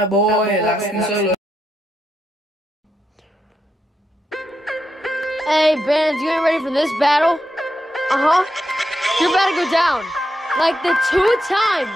boy, el ascenso Hey, Bands, you ain't ready for this battle? Uh huh. You're about to go down. Like the two times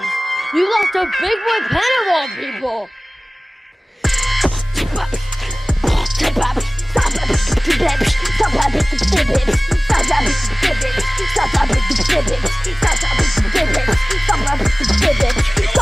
you lost a big boy Pennywall, people.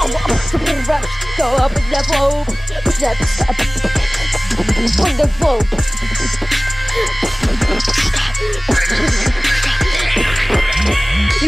You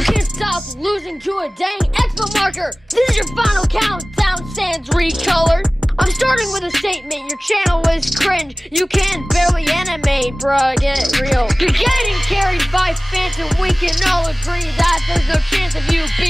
can't stop losing to a dang expo marker. This is your final countdown, sans recolored. I'm starting with a statement. Your channel is cringe. You can barely animate, bruh. Get real. You're getting carried by fans, and We can all agree that there's no chance of you beating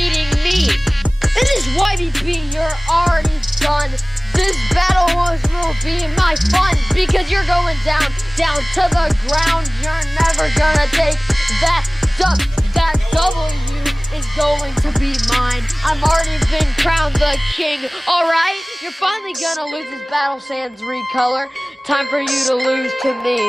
You're already done. This battle will be my fun because you're going down, down to the ground. You're never gonna take that duck. That W is going to be mine. I've already been crowned the king. Alright, you're finally gonna lose this battle sans recolor. Time for you to lose to me.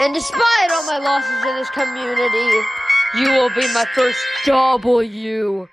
And despite all my losses in this community, you will be my first W.